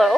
Hello?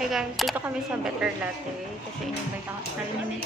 Hey guys, dito kami sa Better Latte kasi in-invite ako sa Miss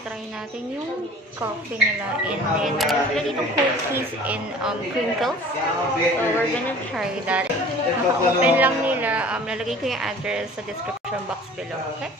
try natin yung coffee nila and then meron dito cookies and um, crinkles. So we're gonna try that. Naka-open lang nila. Um, lalagay ko yung address sa description box below, okay?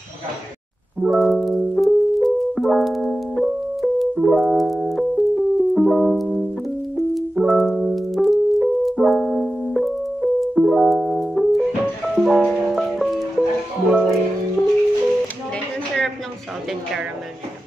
Salted caramel nila.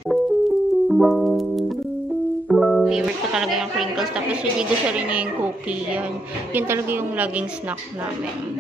Favorite ko talaga yung crinkles. Tapos, hindi ko siya rin yung cookie. Yan. Yun talaga yung laging snack namin.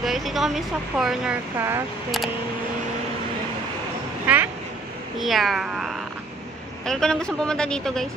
Guys, dito kami sa Corner Cafe. Ha? Yeah. Tagal ko na gusto pumunta dito, guys.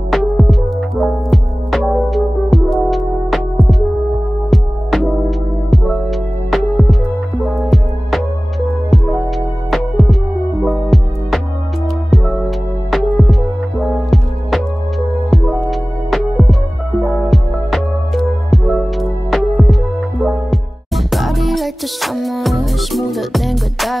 The summer, smoother than Godiva.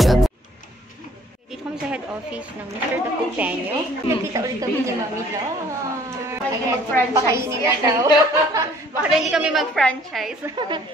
Drop Dito kami sa head office ng Mr. Daco Peño. Nagkita ulit kami ni Mami. Ayan, mag-franchise na daw. Baka hindi kami mag-franchise.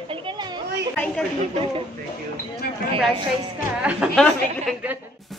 Halika na. Uy, kain ka dito. Franchise ka.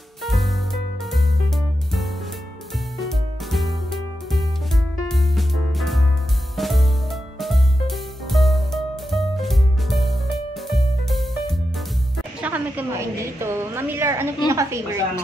Kumain dito? Mami Lar, ano pinaka-favorite mo?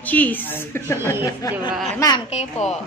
Cheese. Cheese, di ba? Ma'am, kayo po.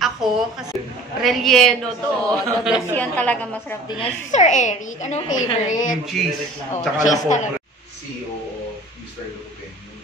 Ako, kasi relleno to. The best yan talaga masarap din yan. Sir Eric, anong favorite? Yung cheese. Oh, Tsaka cheese lang po, talaga. CEO of Mr. Lupenyo.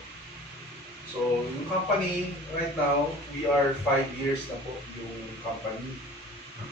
So, yung company, right now, we are five years na po yung company.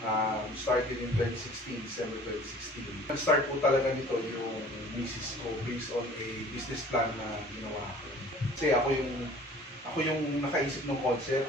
Um, started in 2016, December 2016. Nag-start po talaga nito yung misis ko based on a business plan na ginawa ko. Kasi ako yung ako yung nakaisip ng concept.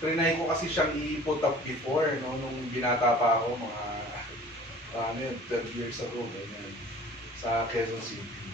Trinay ko kasi siyang i-put up before, no, nung binata pa ako, mga ano yun, 12 years ago, ganyan, sa Quezon City.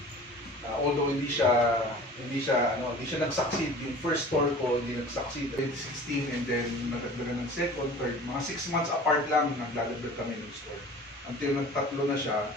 Uh, although hindi siya hindi siya ano hindi siya nag-succeed. Yung first store ko hindi nag-succeed. 2016 and then nagdagdagan ng second third. Mga 6 months apart lang naglalagdag kami ng store until nagtatlo na siya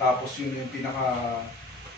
tapos yun yung pinaka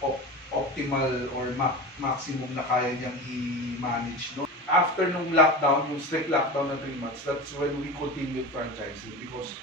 op- optimal or ma- maximum na kaya niyang i-manage no? After nung lockdown yung strict lockdown na 3 months that's when we continued franchising because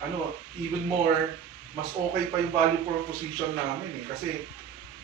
ano even more mas okay pa yung value proposition namin eh. Kasi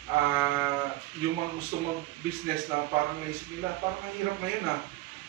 ah yung mga gusto mag-business na parang naisip nila, parang ang hirap na yun ah.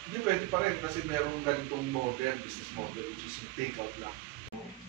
Hindi pwede pa rin kasi merong ganitong model, business model, which is yung take-out lang.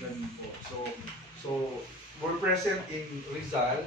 Ganun po. So, so we're present in Rizal.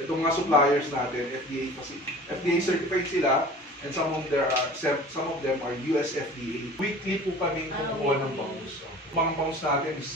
Itong mga suppliers natin, FDA, kasi FDA certified sila, and some of their are, some of them are US FDA. Weekly po kami kumukuha ng bangus. Mga bangus natin is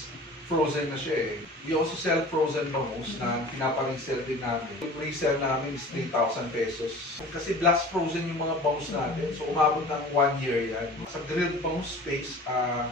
frozen na siya eh. We also sell frozen bangus na pinapa-resell din namin. Yung resell namin is 3,000 pesos. Kasi blast frozen yung mga bangus natin. So umabot ng one year yan. Sa grilled bangus space, ah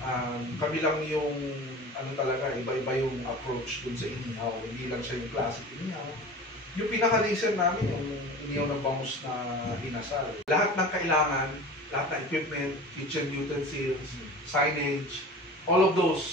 um, kami lang yung ano talaga, iba-iba yung approach dun sa inihaw. Hindi lang siya yung classic inihaw. Yung pinaka-resell namin, yung inihaw ng bangus na inasal. Lahat ng kailangan, lahat ng equipment, kitchen utensils, signage, all of those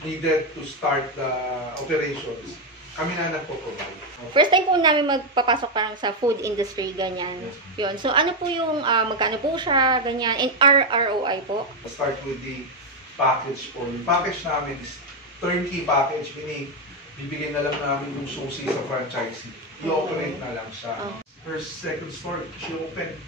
needed to start the operations, kami na nagpo-provide. First time po namin magpapasok parang sa food industry, ganyan. Yes. Yun. So, ano po yung, ah, magkano po siya, ganyan. And RROI po. Start with the package po. Yung package namin is turnkey package, meaning bibigyan na lang namin yung susi sa franchisee. I-operate na lang siya. Oh. Her second store, she opened,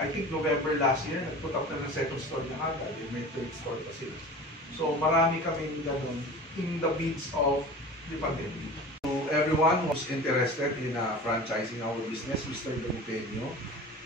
I think November last year, nag-put up na ng second store niya agad. May third store pa sila. So marami kami ganun in the midst of the pandemic. So everyone who's interested in uh, franchising our business, Mr.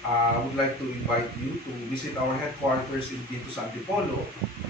Uh, I would like to invite you to visit our headquarters in Quinto Antipolo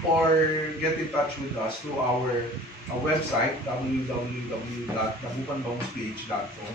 or get in touch with us through our uh, website www.dagupanbangsph.com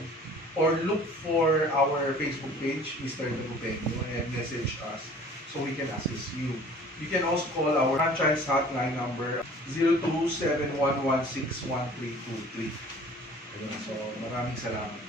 or look for our Facebook page, Mr. Dagupeño, and message us so we can assist you. You can also call our franchise hotline number 0271161323. Ayun, so maraming salamat.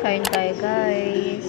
Kain tayo, guys.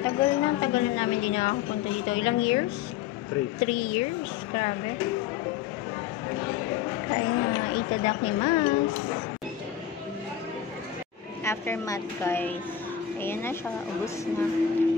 Tagal na, tagal na namin din nakakapunta dito. Ilang years? Three. Three years. Grabe. Kain na, itadakimasu. After mat, guys. Ayan na siya, ubos na.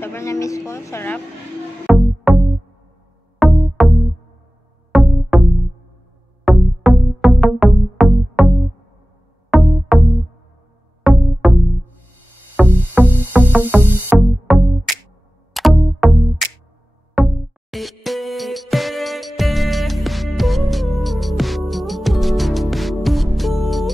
Sobrang na-miss ko, sarap.